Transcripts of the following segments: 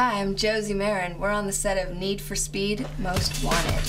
Hi, I'm Josie Maran. We're on the set of Need for Speed Most Wanted.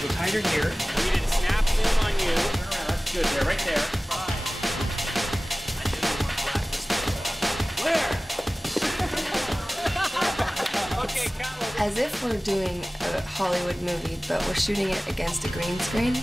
Go tighter here. We did snap zoom on you. That's good. There, right there. As if we're doing a Hollywood movie, but we're shooting it against a green screen.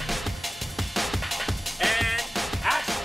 And action.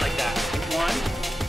Like that. One,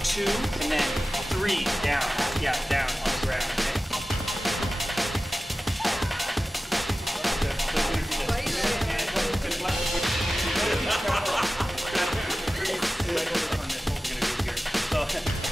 two, and then three down. Yeah, down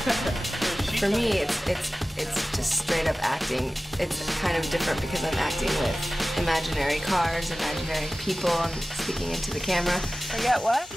For me, it's it's it's just straight up acting. It's kind of different because I'm acting with imaginary cars, imaginary people, and speaking into the camera. Forget what?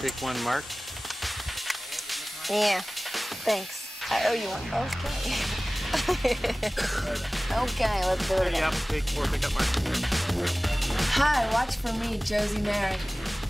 Pick one, Mark. Yeah. Thanks. I owe you one. Okay. okay, let's do it. Yeah, pick four, pick up Mark. Hi, watch for me, Josie Maran,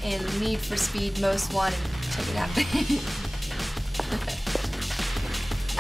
in Need for Speed Most Wanted. Check it out.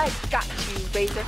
I got you, Razor.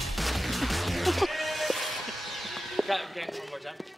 Again one more time.